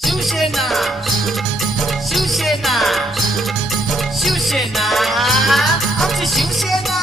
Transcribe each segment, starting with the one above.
शिवसेना शिवसेना शिवसेना आमची शिवसेना.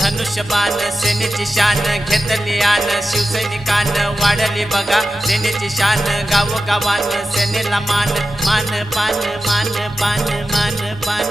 धनुष्यबाण सेनेची शान घेतली आन शिवसैनिकान वाढली बघा. सेनेची शान गावोगावान सेनेला मान मान पान मान पान मान पान.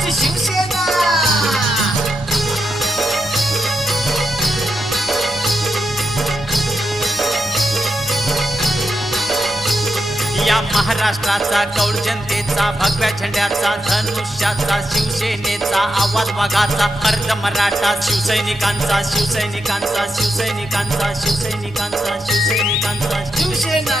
या महाराष्ट्राचा कौल जनतेचा भगव्या झेंड्याचा धनुष्याचा शिवसेनेचा आवाज वाघाचा अर्ध मराठा शिवसैनिकांचा शिवसैनिकांचा शिवसैनिकांचा शिवसैनिकांचा शिवसैनिकांचा. शिवसेना!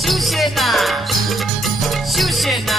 शिवसेना! शिवसेना!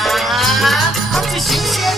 आमची शिवसेना!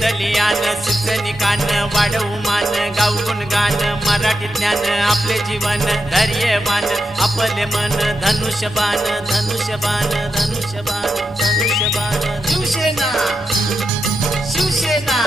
दलियान आन कान वाढवू मान गाऊन गान मराठी ज्ञान आपले जीवन धैर्यवान आपले मन धनुष्यबाण धनुष्यबाण धनुष्यबाण धनुष्यबाण शिवसेना शिवसेना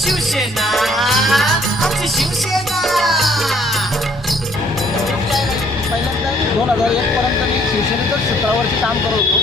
शिवसेना आमची शिवसेना. पहिल्यांदा दोन हजार एकपर्यंत मी शिवसेनेतच सतरा वर्ष काम करत होतो.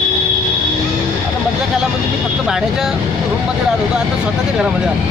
आता मधल्या कालामध्ये मी फक्त भाड्याच्या रूममध्ये राहत होतो. आता स्वतःच्या घरामध्ये आलो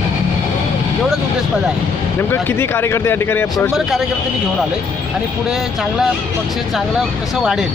एवढंच उद्देश माझा आहे. नेमकं किती कार्यकर्ते या ठिकाणी शंभर कार्यकर्ते मी घेऊन आलोय. आणि पुढे चांगला पक्ष चांगला कसं वाढेल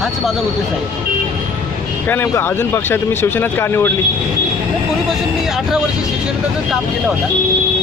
हाच माझा उद्देश आहे. काय नेमकं अजून पक्ष आहे? तुम्ही शिवसेनाच का निवडली? तर पूर्वीपासून मी अठरा वर्ष शिक्षणाचं काम केलं होता.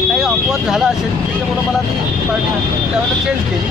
काही अपवाद झाला असेल त्याच्यामुळं मला ती पार्टी त्यावेळेला चेंज केली.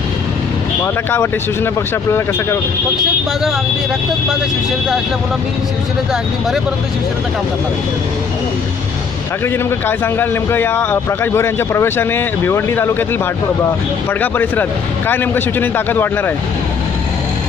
मग आता काय वाटते शिवसेना पक्ष आपल्याला कसा करत पक्षच माझा अगदी रक्तच माझा शिवसेनेचा असल्यामुळं मी शिवसेनेचा अगदी मरेपर्यंत शिवसेनेचं काम करणार आहे. ठाकरेजी नेमकं काय सांगाल? नेमकं या अ, प्रकाश भोर यांच्या प्रवेशाने भिवंडी तालुक्यातील भाट ब- फडगा परिसरात काय नेमकं शिवसेनेची ताकद वाढणार आहे?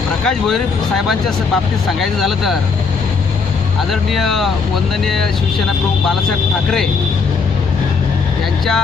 प्रकाश भोयर साहेबांच्या स- बाबतीत सांगायचं झालं तर आदरणीय वंदनीय शिवसेना प्रमुख बाळासाहेब ठाकरे यांच्या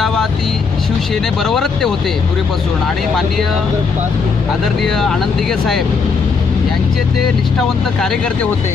ती शिवसेनेबरोबरच ते होते पूर्वीपासून. आणि माननीय आदरणीय आनंद दिघे साहेब यांचे ते निष्ठावंत कार्यकर्ते होते.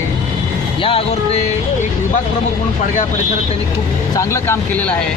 या अगोदर ते एक विभाग प्रमुख म्हणून पडग्या परिसरात त्यांनी खूप चांगलं काम केलेलं आहे.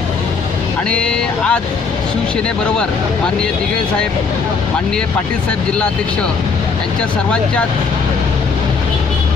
आणि आज शिवसेनेबरोबर माननीय दिघे साहेब माननीय पाटील साहेब जिल्हाध्यक्ष यांच्या सर्वांच्या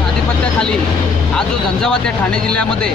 आधिपत्याखाली आज जो झंझावात या ठाणे जिल्ह्यामध्ये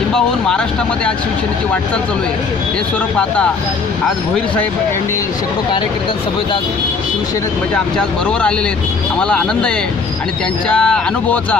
किंबाहून महाराष्ट्रामध्ये आज शिवसेनेची वाटचाल चालू आहे. हे स्वरूप पाहता आज भोईर साहेब यांनी शेकडो कार्यकर्त्यांसमवेत आज शिवसेनेत म्हणजे आमच्या आज बरोबर आलेले आहेत. आम्हाला आनंद आहे. आणि त्यांच्या अनुभवाचा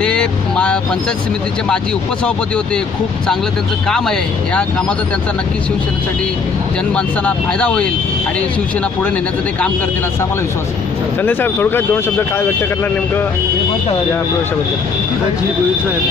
ते मा पंचायत समितीचे माजी उपसभापती होते. खूप चांगलं त्यांचं काम आहे. या कामाचा त्यांचा नक्की शिवसेनेसाठी जनमानसांना फायदा होईल आणि शिवसेना पुढे नेण्याचं ते काम करतील असा आम्हाला विश्वास आहे. संदेश साहेब थोडक्यात दोन शब्द काय व्यक्त करणार नेमकं? या प्रवेशाबद्दल. जी गोईल साहेब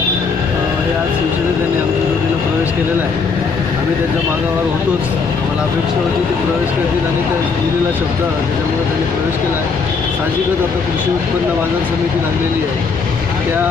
हे आज शिवसेनेत त्यांनी आमच्या जोडीला प्रवेश केलेला आहे. आम्ही त्यांच्या मागावर होतोच. आम्हाला अपेक्षा होती ते प्रवेश करतील आणि त्या दिलेला शब्द त्याच्यामुळे त्यांनी प्रवेश केला आहे. साहजिकच आता कृषी उत्पन्न बाजार समिती लागलेली आहे. त्या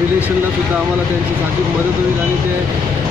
रिलेशनला सुद्धा आम्हाला त्यांची साहजिक मदत होईल आणि ते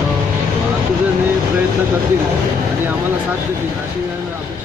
अ, प्रयत्न करतील आणि आम्हाला साथ देतील. अशी अपेक्षा